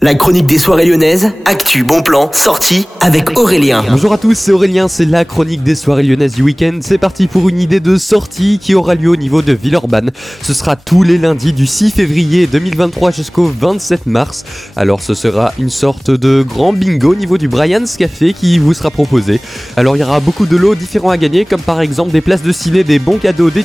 La chronique des soirées lyonnaises, actu, bon plan, sortie avec Aurélien. Bonjour à tous, c'est Aurélien, c'est la chronique des soirées lyonnaises du week-end. C'est parti pour une idée de sortie qui aura lieu au niveau de Villeurbanne. Ce sera tous les lundis du 6 février 2023 jusqu'au 27 mars. Alors ce sera une sorte de grand bingo au niveau du Brian's Café qui vous sera proposé. Alors il y aura beaucoup de lots différents à gagner comme par exemple des places de ciné, des bons cadeaux, des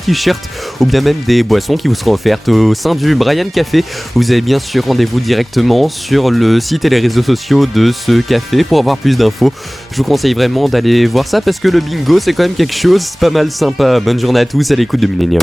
t-shirts ou bien même des boissons qui vous seront offertes au sein du Brian Café. Vous avez bien sûr rendez-vous directement sur le site et les réseaux sociaux de ce café pour avoir plus d'infos. Je vous conseille vraiment d'aller voir ça parce que le bingo c'est quand même quelque chose pas mal sympa. Bonne journée à tous à l'écoute de Millennium.